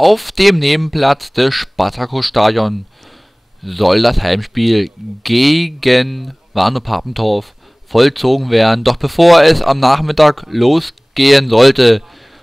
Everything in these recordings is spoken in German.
Auf dem Nebenplatz des Spartakus-Stadion soll das Heimspiel gegen Warnow Papentorf vollzogen werden. Doch bevor es am Nachmittag losgehen sollte,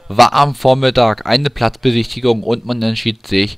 war am Vormittag eine Platzbesichtigung und man entschied sich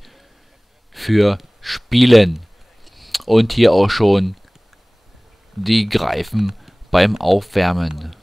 für Spielen. Und hier auch schon die Greifen beim Aufwärmen.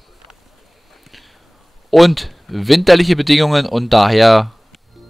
Und winterliche Bedingungen und daher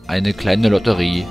eine kleine Lotterie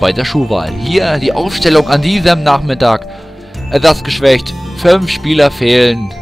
bei der Schuhwahl. Hier die Aufstellung an diesem Nachmittag. Ersatzgeschwächt. Fünf Spieler fehlen.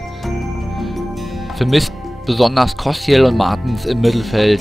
Vermisst besonders Kostiel und Martens im Mittelfeld.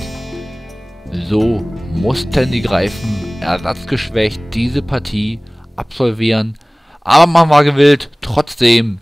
So mussten die Greifen ersatzgeschwächt diese Partie absolvieren. Aber man war gewillt, trotzdem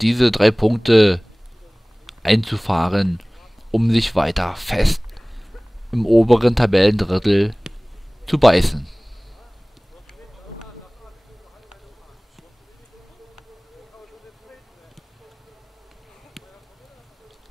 diese drei Punkte einzufahren, um sich weiter fest im oberen Tabellendrittel zu beißen.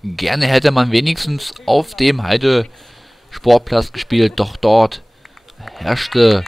Gerne hätte man wenigstens auf dem Heide Sportplatz gespielt, doch dort herrschte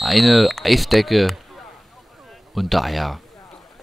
eine Eisdecke und daher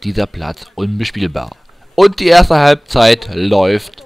dieser Platz unbespielbar. Und die erste Halbzeit läuft.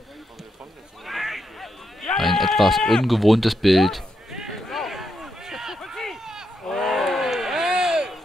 Ein etwas ungewohntes Bild.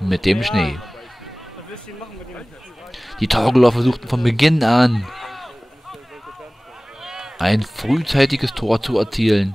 Mit dem Schnee. Die Taugeler versuchten von Beginn an ein frühzeitiges Tor zu erzielen.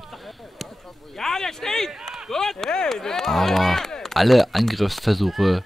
Aber alle Angriffsversuche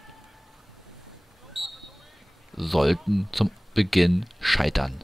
sollten zum Beginn scheitern.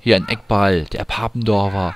Hier ein Eckball, der Papendorfer.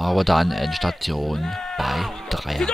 Aber dann Endstation bei Dreier.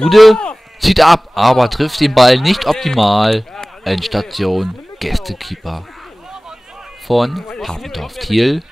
Rude zieht ab, aber trifft den Ball nicht optimal. Endstation Gästekeeper von Papendorf. Thiel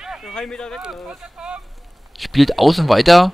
spielt außen weiter.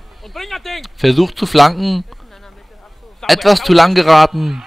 Versucht zu flanken. Etwas zu lang geraten.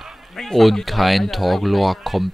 Und kein Torgelor kommt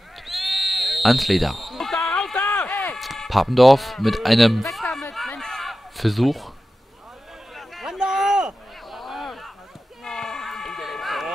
ans Leder. Papendorf mit einem Versuch.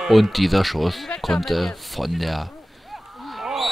Und dieser Schuss konnte von der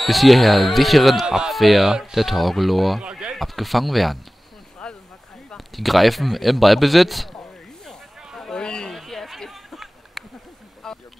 bis hierher sicheren Abwehr der Torgelor abgefangen werden. Die greifen im Ballbesitz.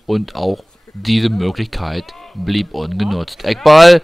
Und auch diese Möglichkeit blieb ungenutzt. Eckball.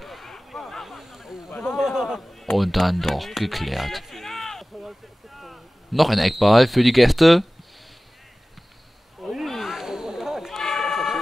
Und dann doch geklärt. Noch ein Eckball für die Gäste.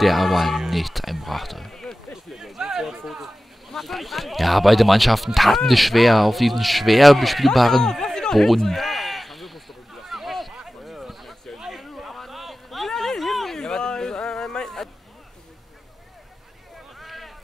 Der aber nichts einbrachte. Ja, beide Mannschaften taten es schwer auf diesen schwer bespielbaren Boden.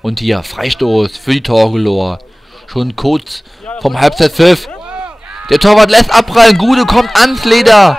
Und hier Freistoß für die Torgelor. Schon kurz vom Halbzeitpfiff. Der Torwart lässt abprallen. Gude kommt ans Leder.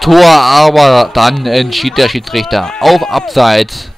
Tor, aber dann entschied der Schiedsrichter auf Abseits.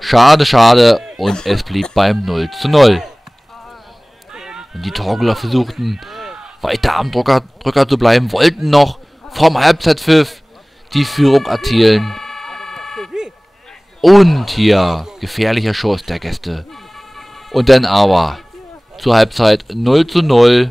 Schade, schade. Und es blieb beim 0 zu 0. Und die Torgeler versuchten weiter am Drücker, Drücker zu bleiben, wollten noch vom Halbzeitpfiff die Führung erzielen. Und hier gefährlicher Schuss der Gäste. Und dann aber zur Halbzeit 0 zu 0.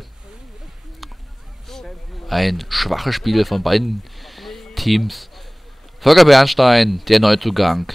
Ein schwaches Spiel von beiden Teams. Volker Bernstein, der Neuzugang,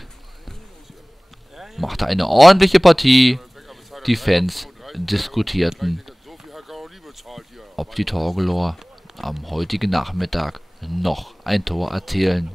machte eine ordentliche Partie. Die Fans diskutierten, ob die Torgelor am heutigen Nachmittag noch ein Tor erzielen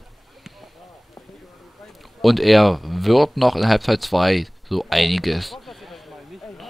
und er wird noch in Halbzeit 2 so einiges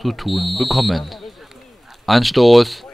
zu tun bekommen. Anstoß.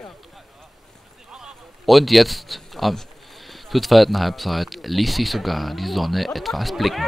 Und jetzt am, zur zweiten Halbzeit ließ sich sogar die Sonne etwas blicken.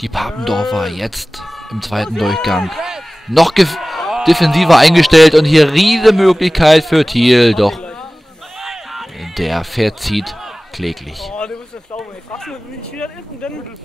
Die Papendorfer jetzt im zweiten Durchgang noch defensiver eingestellt und hier riesige Möglichkeit für Thiel, doch der verzieht kläglich.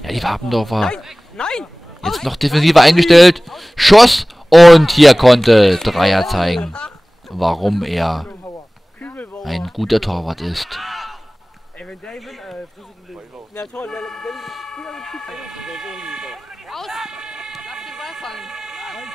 Ja, die Papendorfer. Jetzt noch defensiver eingestellt. Schoss Und hier konnte Dreier zeigen, warum er ein guter Torwart ist.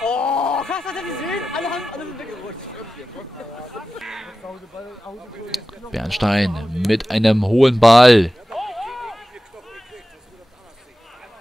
Oh, krass, gesehen? Alle haben, alle sind weggerutscht. Bernstein mit einem hohen Ball.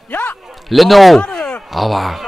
Ja! Leno, aber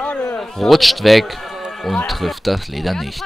rutscht weg und trifft das Leder nicht.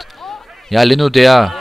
Ja, Leno, der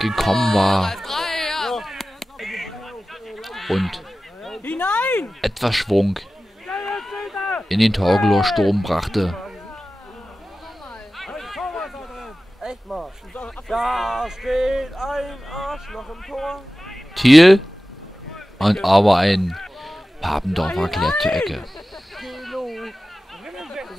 gekommen war und etwas Schwung in den Torgelor-Sturm brachte. Echt mal. Da steht ein Arschloch im Tor. Thiel und aber ein Papendorfer klärt zur Ecke.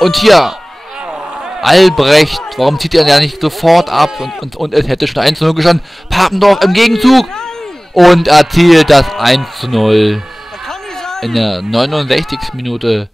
Und hier Albrecht, warum zieht er ja nicht sofort ab und, und, und es hätte schon 1 zu 0 gestanden. Papendorf im Gegenzug und erzielt das 1 zu 0 Das kann nicht sein. in der 69. Minute.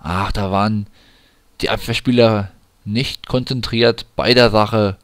Ach, da waren die Abwehrspieler nicht konzentriert bei der Sache.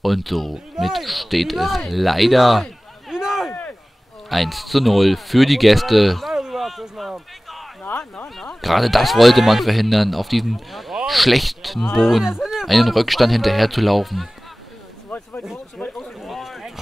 Und somit steht es leider! 1 zu 0 für die Gäste. Gerade das wollte man verhindern, auf diesen schlechten Boden einen Rückstand hinterher zu laufen. Zu weit, zu weit, zu weit außen.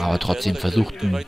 Aber trotzdem versuchten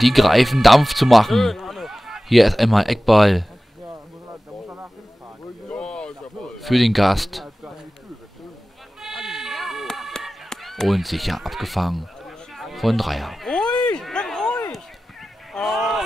die Greifen Dampf zu machen. Hier ist einmal Eckball für den Gast. Und sicher abgefangen von Dreier.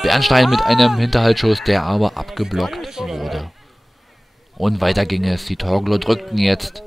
Bernstein mit einem Hinterhaltsschuss, der aber abgeblockt wurde. Und weiter ging es. Die Torgler drückten jetzt,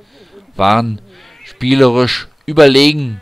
waren spielerisch überlegen,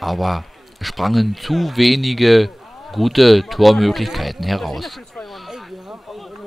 aber sprangen zu wenige gute Tormöglichkeiten heraus.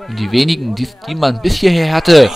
Und die wenigen, die, die man bis hierher hatte,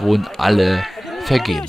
wurden alle vergeben.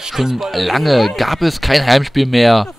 Schon lange gab es kein Heimspiel mehr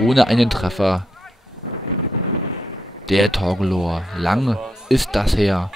ohne einen Treffer. Der Torgelor. Lang ist das her.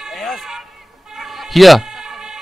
Hier.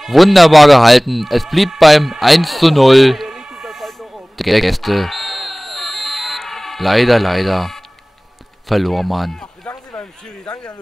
Wunderbar gehalten. Es blieb beim 1 zu 0 der Gäste. Leider, leider verlor man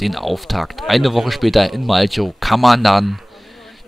den Auftakt. Eine Woche später in Malchow kann man dann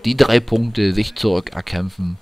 die drei Punkte sich zurückerkämpfen